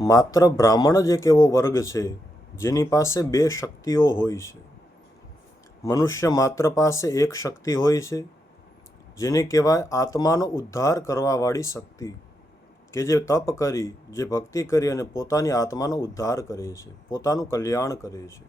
માત્ર બ્રાહ્મણ જ એક એવો વર્ગ છે, જેની પાસે બે શક્તિઓ હોય છે. મનુષ્ય માત્ર પાસે એક શક્તિ હોય છે, જેને કહેવાય આત્માનો ઉદ્ધાર કરવાવાળી શક્તિ, કે જે તપ કરી, જે ભક્તિ કરી અને પોતાની આત્માનો ઉદ્ધાર કરે છે, પોતાનું કલ્યાણ કરે છે.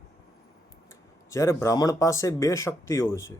જ્યારે બ્રાહ્મણ પાસે બે શક્તિઓ છે,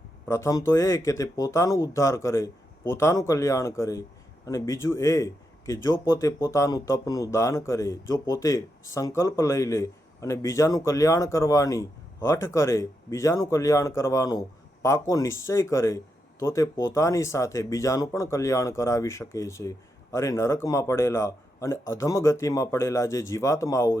પ્રથમ તો એ કે તે પોતાનું ઉદ્ધાર કરે, પોતાનું કલ્યાણ કરે અને બીજું એ કે જો પોતે પોતાનું તપનું દાન કરે, જો પોતે સંકલ્પ લઈ લે અને બીજાનું કલ્યાણ કરવાની હઠ કરે, બીજાનું કલ્યાણ કરવાનો પાકો નિશ્ચય કરે, તો તે પોતાની સાથે બીજાનું પણ કલ્યાણ કરાવી શકે છે. અરે નરકમાં પડેલા અને અધમ ગતિમાં પડેલા જે જીવાત્માઓ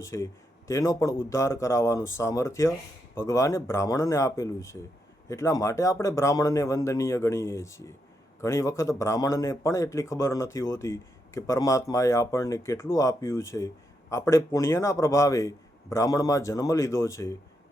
છે, તેનો પણ ઉદ્ધાર કરાવવાનું સામર્થ્ય ભગવાને બ્રાહ્મણને આપેલું છે. એટલા માટે આપણે બ્રાહ્મણને વંદનીય ગણીએ છીએ. ઘણી વખત બ્રાહ્મણને પણ એટલી ખબર નથી હોતી કે પરમાત્માએ આપણને કેટલું આપ્યું છે? આપણે પુણ્યના પ્રભાવે બ્રાહ્મણમાં જન્મ લીધો છે,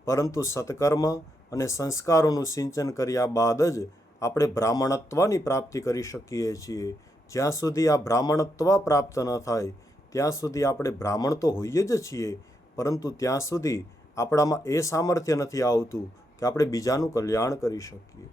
પરંતુ સત્કર્મ અને સંસ્કારોનું સિંચન કર્યા બાદ જ આપણે બ્રાહ્મણત્વની પ્રાપ્તિ કરી શકીએ છીએ. જ્યાં સુધી આ બ્રાહ્મણત્વ પ્રાપ્ત ન થાય, ત્યાં સુધી આપણે બ્રાહ્મણ તો હોઈએ જ છીએ, પરંતુ ત્યાં સુધી આપણામાં એ સામર્થ્ય નથી આવતું કે આપણે બીજાનું કલ્યાણ કરી શકીએ.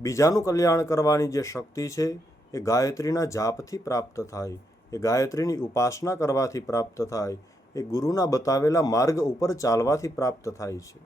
બીજાનું કલ્યાણ કરવાની જે શક્તિ છે, એ ગાયત્રીના જાપથી પ્રાપ્ત થાય. એ ગાયત્રીની ઉપાસના કરવાથી પ્રાપ્ત થાય, એ ગુરુના બતાવેલા માર્ગ ઉપર ચાલવાથી પ્રાપ્ત થાય છે.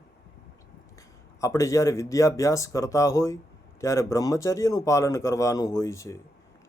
આપણે જ્યારે વિદ્યાભ્યાસ કરતા હોય, ત્યારે બ્રહ્મચર્યનું પાલન કરવાનું હોય છે.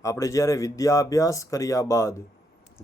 આપણે જ્યારે વિદ્યાભ્યાસ કર્યા બાદ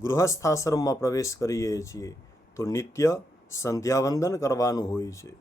ગૃહસ્થાશ્રમમાં પ્રવેશ કરીએ છીએ, તો નિત્ય સંધ્યાવંદન કરવાનું હોય છે.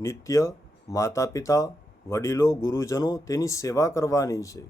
નિત્ય માતા પિતા વડીલો, ગુરુજનો તેની સેવા કરવાની છે.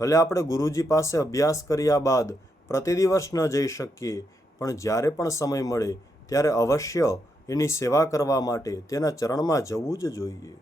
ભલે આપણે ગુરુજી પાસે અભ્યાસ કર્યા બાદ પ્રતિદિવસ ન જઈ શકીએ. પણ જ્યારે પણ સમય મળે, ત્યારે અવશ્ય એની સેવા કરવા માટે તેના ચરણમાં જવું જ જોઈએ.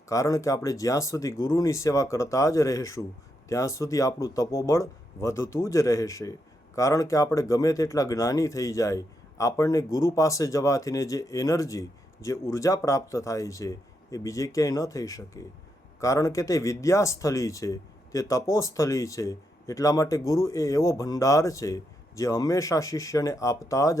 કારણ કે આપણે જ્યાં સુધી ગુરુની સેવા કરતા જ રહેશું, ત્યાં સુધી આપણું તપોબળ વધતું જ રહેશે. કારણ કે આપણે ગમે તેટલા જ્ઞાની થઈ જાય, આપણને ગુરુ પાસે જવાથીને જે એનર્જી, જે ઊર્જા પ્રાપ્ત થાય છે, એ બીજે ક્યાંય ન થઈ શકે. કારણ કે તે વિદ્યાસ્થલી છે, તે તપોસ્થલી છે એટલા માટે ગુરુ એ એવો ભંડાર છે જે હંમેશા શિષ્યને આપતા જ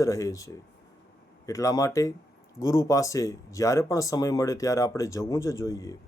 રહે છે. એટલા માટે ગુરુ પાસે જ્યારે પણ સમય મળે ત્યારે આપણે જવું જ જોઈએ.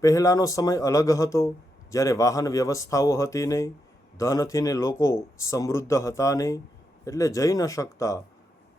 પહેલાંનો સમય અલગ હતો, જ્યારે વાહન વ્યવસ્થાઓ હતી નહીં ધનથી ને લોકો સમૃદ્ધ હતા નહીં, એટલે જઈ ન શકતા.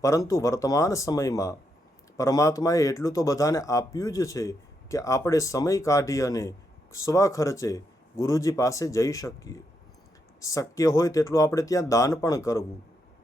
પરંતુ વર્તમાન સમયમાં પરમાત્માએ એટલું તો બધાને આપ્યું જ છે કે આપણે સમય કાઢી અને સ્વખર્ચે ગુરુજી પાસે જઈ શકીએ. શક્ય હોય તેટલું આપણે ત્યાં દાન પણ કરવું.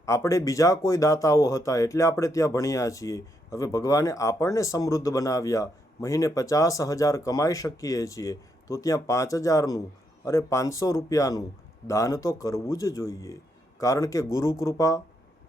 આપણે બીજા કોઈ દાતાઓ હતા એટલે આપણે ત્યાં ભણ્યા છીએ. હવે ભગવાને આપણને સમૃદ્ધ બનાવ્યા. મહિને પચાસ હજાર કમાઈ શકીએ છીએ. તો ત્યાં પાંચ હજારનું, અરે પાંચસો રૂપિયાનું દાન તો કરવું જ જોઈએ. કારણ કે ગુરુ કૃપા,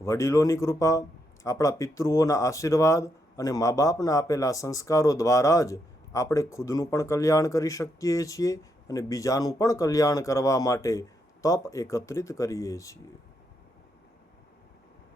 વડીલોની કૃપા, આપણા પિતૃઓના આશીર્વાદ અને મા બાપના આપેલા સંસ્કારો દ્વારા જ આપણે ખુદનું પણ કલ્યાણ કરી શકીએ છીએ અને બીજાનું પણ કલ્યાણ કરવા માટે તપ એકત્રિત કરીએ છીએ.